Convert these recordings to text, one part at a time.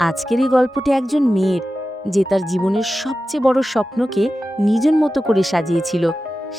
আজকের এই গল্পটি একজন মেয়ের, যে তার জীবনের সবচেয়ে বড় স্বপ্নকে নিজের মতো করে সাজিয়েছিল।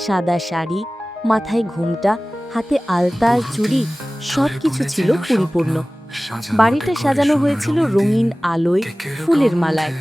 সাদা শাড়ি, মাথায় ঘুমটা, হাতে আলতা আর চুড়ি সব কিছু ছিল পরিপূর্ণ। বাড়িটা সাজানো হয়েছিল রঙিন আলোয়, ফুলের মালায়।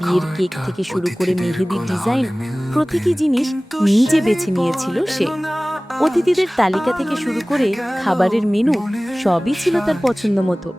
বিয়ের কেক থেকে শুরু করে মেহেদির ডিজাইন, প্রতিটি জিনিস নিজে বেছে নিয়েছিল সে। অতিথিদের তালিকা থেকে শুরু করে খাবারের মেনু, সবই ছিল তার পছন্দ মতো।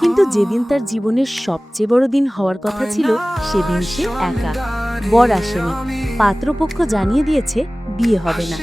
কিন্তু যেদিন তার জীবনের সবচেয়ে বড় দিন হওয়ার কথা ছিল সেদিন সে একা। বর আসেনি। পাত্রপক্ষ জানিয়ে দিয়েছে বিয়ে হবে না।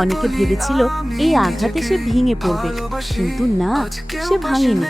অনেকে ভেবেছিল এই আঘাতে সে ভেঙে পড়বে কিন্তু না সে ভাঙেনি।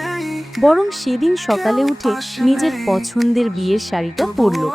বরং সেদিন সকালে উঠে নিজের পছন্দের বিয়ের শাড়িটা পরল।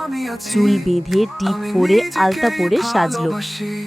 চুল বেঁধে টিপ পরে আলতা পরে সাজলো।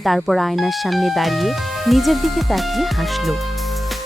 তারপর আয়নার সামনে দাঁড়িয়ে নিজের দিকে তাকিয়ে হাসলো।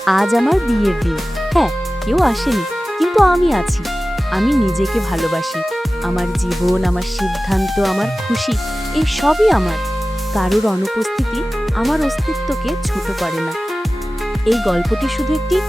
আজ আমার বিয়ের দিন। হ্যাঁ কেউ আসেনি। কিন্তু আমি আছি। আমি নিজেকে ভালোবাসি। আমার জীবন, আমার সিদ্ধান্ত, আমার খুশি, এই সবই আমার। কারোর অনুপস্থিতি আমার অস্তিত্বকে ছোট করে না। এই গল্পটি শুধু একটি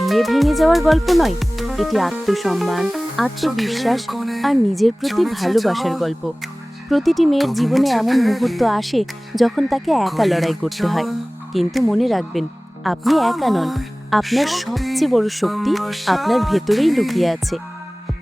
বিয়ে ভেঙে যাওয়ার গল্প নয়, এটি আত্মসম্মান, আত্মবিশ্বাস আর নিজের প্রতি ভালোবাসার গল্প। প্রতিটি মেয়ের জীবনে এমন মুহূর্ত আসে যখন তাকে একা লড়াই করতে হয়। কিন্তু মনে রাখবেন, আপনি একা নন। আপনার সবচেয়ে বড় শক্তি আপনার ভেতরেই লুকিয়ে আছে।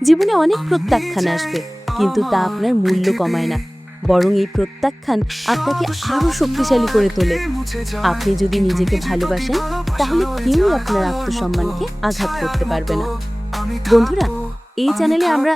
জীবনে অনেক প্রত্যাখ্যান আসবে, কিন্তু তা আপনার মূল্য কমায় না। বরং এই প্রত্যাখ্যান আপনাকে আরও শক্তিশালী করে তোলে। আপনি যদি নিজেকে ভালোবাসেন, তাহলে কেউ আপনার আত্মসম্মানকে আঘাত করতে পারবে না। বন্ধুরা, এই চ্যানেলে আমরা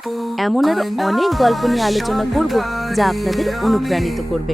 এমন আরও অনেক গল্প নিয়ে আলোচনা করব যা আপনাদের অনুপ্রাণিত করবে।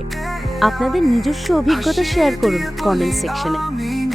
আপনাদের নিজস্ব অভিজ্ঞতা শেয়ার করুন কমেন্ট সেকশনে।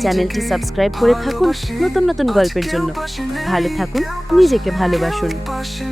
চ্যানেলটি সাবস্ক্রাইব করে থাকুন নতুন নতুন গল্পের জন্য। ভালো থাকুন নিজেকে ভালোবাসুন।